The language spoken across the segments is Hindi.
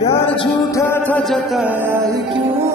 प्यार झूठा था जताया ही क्यों?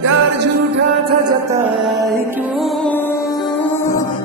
प्यार झूठा था जताया ही क्यों?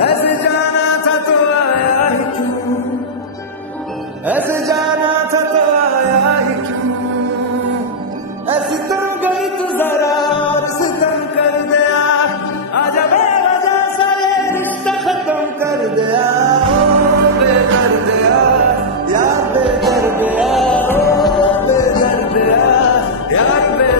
ऐसे जाना था तो आया ही क्यों? ऐसे जाना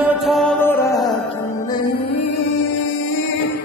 न क्यों नहीं?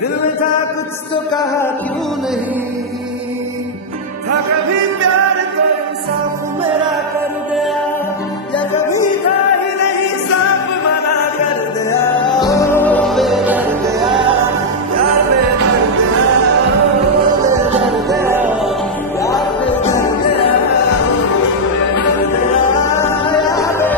दिल में था कुछ तो कहा क्यों नहीं?